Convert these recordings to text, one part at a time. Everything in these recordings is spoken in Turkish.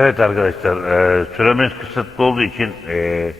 Evet arkadaşlar, e, süremiz kısıtlı olduğu için e,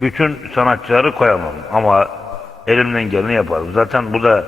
bütün sanatçıları koyamam ama elimden geleni yaparım. Zaten bu da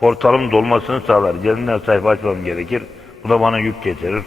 portalım dolmasını sağlar. Yeniden sayfa açmam gerekir. Bu da bana yük getirir.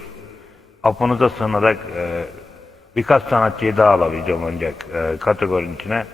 Affınıza sığınarak e, birkaç sanatçıyı daha alabileceğim ancak kategorinin içine.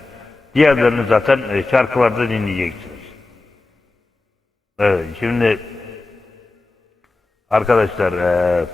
Diğerlerini zaten e, şarkılarda dinleyeceksiniz. Evet, şimdi arkadaşlar e,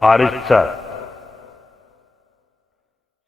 Arif Sağ,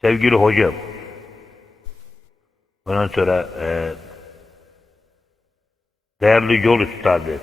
sevgili hocam, ondan sonra e, değerli yol üstadı,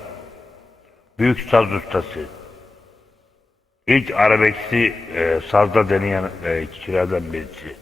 büyük saz ustası, ilk arabeksi e, sazda deneyen e, kişilerden birisi.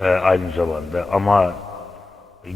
E, aynı zamanda ama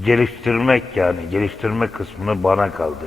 geliştirmek yani geliştirme kısmını bana kaldı.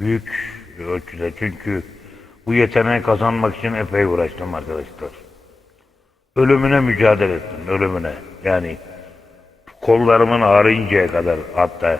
Büyük ölçüde çünkü bu yeteneği kazanmak için epey uğraştım arkadaşlar. Ölümüne mücadele ettim, ölümüne. Yani kollarımın ağrıyıncaya kadar hatta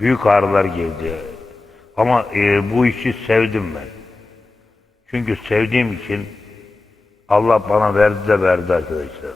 büyük ağrılar geldi. Ama e, bu işi sevdim ben. Çünkü sevdiğim için Allah bana verdi de verdi arkadaşlar.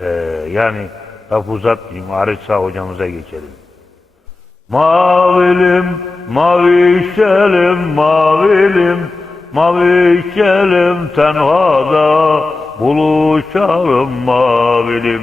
Ee, yani laf uzatmayayım Arif Sağ hocamıza geçelim. Mavilim, mavişelim, mavilim, mavişelim tenhada buluşalım mavilim.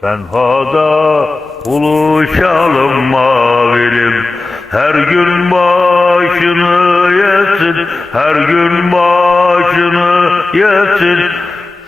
Tenhada buluşalım mavilim. Her gün başını yesin, her gün başını yesin.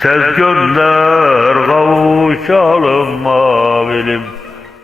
Tez gönder kavuşalım mavilim.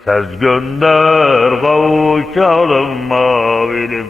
Tez gönder kavuşalım mavilim.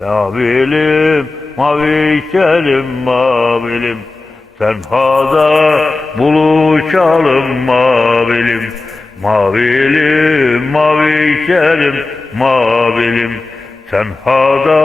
Mavilim, mavişelim mavilim. Tenhada buluşalım mavilim. Mavilim, mavişelim mavilim. Tenhada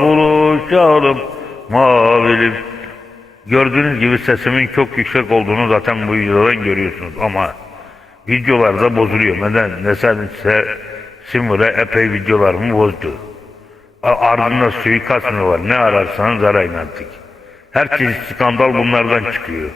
buluşalım mavilim. Gördüğünüz gibi sesimin çok yüksek olduğunu zaten bu videodan görüyorsunuz ama videolarda bozuluyor. Neden? Nedense Simur'a epey videolarımı bozdu. Ardında suikast mı var? Ne ararsanız arayın artık. Her çeşit skandal bunlardan çıkıyor.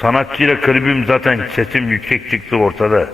Sanatçıyla klibim zaten sesim yüksek çıktı ortada.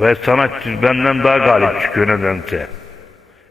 Ve sanatçı benden daha galip çıkıyor nedense.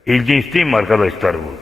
İlginç değil mi arkadaşlar bu?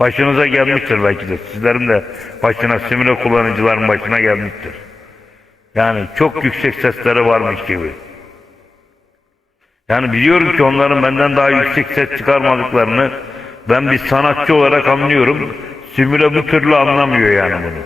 Başınıza gelmiştir belki de. Sizlerin de başına simüle kullanıcıların başına gelmiştir. Yani çok yüksek sesleri varmış gibi. Yani biliyorum ki onların benden daha yüksek ses çıkarmadıklarını ben bir sanatçı olarak anlıyorum. Simüle bu türlü anlamıyor yani bunu.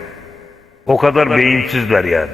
O kadar beyinsizler yani.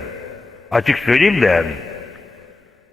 Açık söyleyeyim de yani.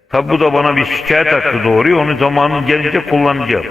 Tabi bu da bana bir şikayet hakkı doğuruyor. Onu zamanın gelince kullanacağım.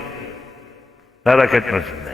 Merak etmesinler.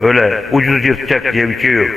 Öyle ucuz yırtacak diye bir şey yok.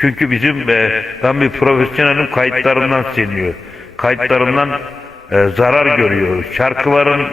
Çünkü bizim e, ben bir profesyonelim kayıtlarımdan siliniyor. Kayıtlarımdan e, zarar görüyor. Şarkıların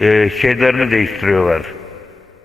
e, şeylerini değiştiriyorlar.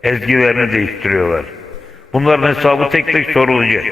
Ezgilerini değiştiriyorlar. Bunların hesabı tek tek sorulacak.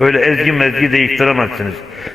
Öyle ezgi mezgi değiştiremezsiniz.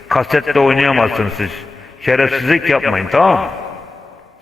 Kasetle oynayamazsınız siz. Şerefsizlik yapmayın tamam mı?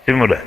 Simule.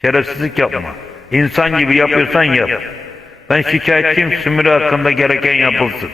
Şerefsizlik yapma. İnsan gibi yapıyorsan yap. Ben şikayetçiyim Simule hakkında gereken yapılsın.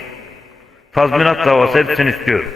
Tazminat davası hepsini istiyorum.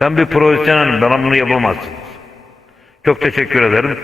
Ben bir profesyonelim. Bana bunu yapamazsınız. Çok teşekkür ederim.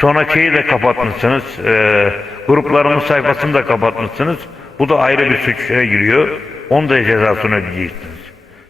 Sonra şeyi de kapatmışsınız. E, gruplarımın sayfasını da kapatmışsınız. Bu da ayrı bir suça giriyor. Onu da cezasını ödeyeceksiniz.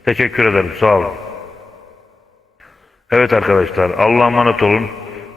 Teşekkür ederim. Sağ olun. Evet arkadaşlar. Allah'a emanet olun.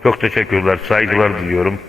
Çok teşekkürler. Saygılar diliyorum.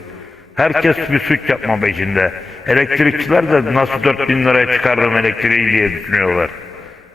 Herkes bir suç yapma peşinde. Elektrikçiler de nasıl 4000 liraya çıkardım elektriği diye düşünüyorlar.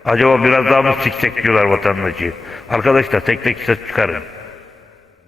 Acaba biraz daha mı sikecek diyorlar vatandaşı. Arkadaşlar tek tek ses çıkarın.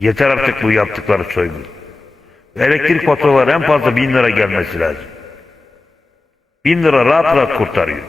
Yeter artık bu yaptıkları soygun. Elektrik faturaları en fazla bin lira gelmesi lazım. Bin lira rahat rahat kurtarıyor.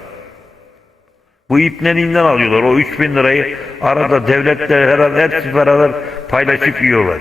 Bu ipneliğinden alıyorlar. O üç bin lirayı arada devletle herhalde hepsi beraber paylaşıp yiyorlar.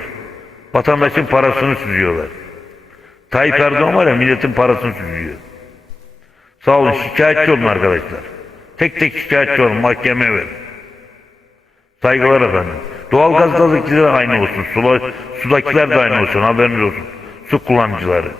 Vatandaşın parasını süzüyorlar. Tayyip Erdoğan var ya milletin parasını süzüyor. Sağ olun şikayetçi olun arkadaşlar. Tek tek şikayetçi olun mahkemeye verin. Saygılar efendim. Doğalgazdakiler aynı olsun. Sudakiler de aynı olsun. Haberiniz olsun. Su kullanıcıları.